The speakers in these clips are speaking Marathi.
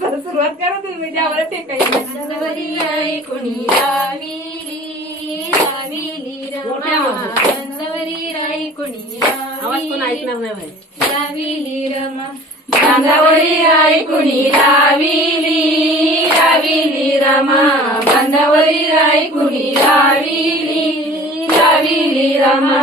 सुरुवात करा तुम्ही त्यावर टेकायची बंदवरी आई कुणी लाविली लाविली रमा. बंदवरी आई कुणी आवाज कोण ऐकणार नाही रमा. बांधावरी आई कुणी रमा. बांधावरी रमा.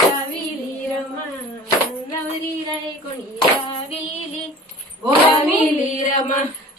लाविली रमा.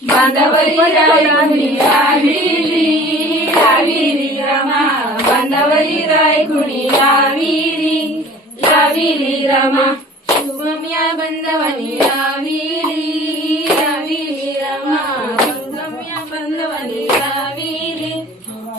बांधवरी आई कुणी लाविली लाविली रमा. बांधवरी आई लाविली लाविली रमा. शुभम या बंदवनी लाविली लाविली रमा. शुभम या बंदवनी लाविली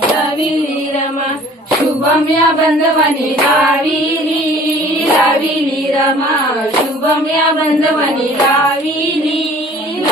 लाविली रमा. शुभम या बंधवनी लाविली लाविली रमा. शुभम या बंधवनी लाविली.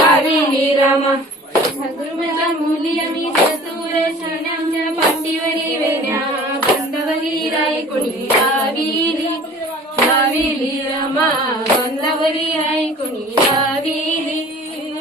लाविली रमा गुरुमाच्या मुली आम्ही चतुर शरणांच्या पाठीवरी वेण्या बंदवरी राय कुणी लाविली? लाविली रमा. बंदवरी राय कुणी लाविली?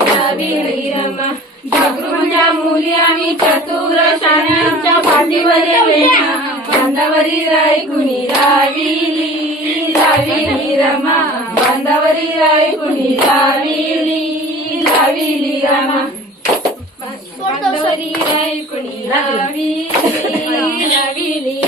लाविली रमा. जागृतीच्या मुली आम्ही चतुर शाण्यांच्या पाठीवर वेण्या बांधावरी राय कुणी राविली लाविली रमा. बांधावरी राय कुणी राविली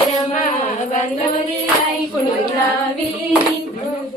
रमा बंदवरी राय कुणी लाविली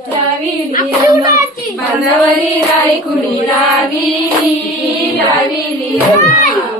लाविली. रमा बांधावरी राय कुणी लाविली लाविली रमा.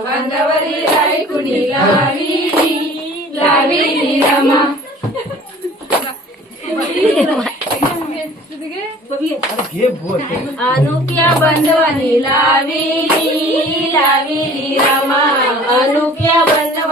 बांधावरी रमा अनुप्या बंधवानी लाविली लाविली रमा.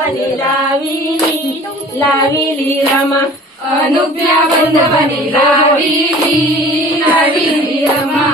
बंधवानी लाविली लाविली रमा. अनुप्या बंधवानी लाविली लाविली रमा.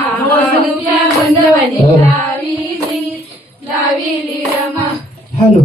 अनुप्या बंधवानी लाविली लाविली रमा. हॅलो.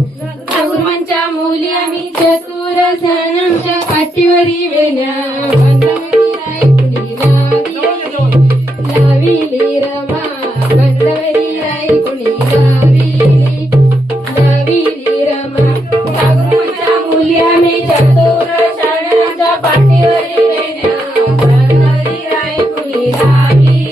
मुली आम्ही चतुर सणांच्या काठीवरी वेण्या. कुणी लाविली लाविली रमा. बंदवरी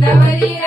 बंधवरी